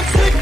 toxic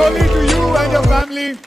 Holi to you and your family.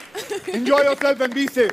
Enjoy yourself and be safe.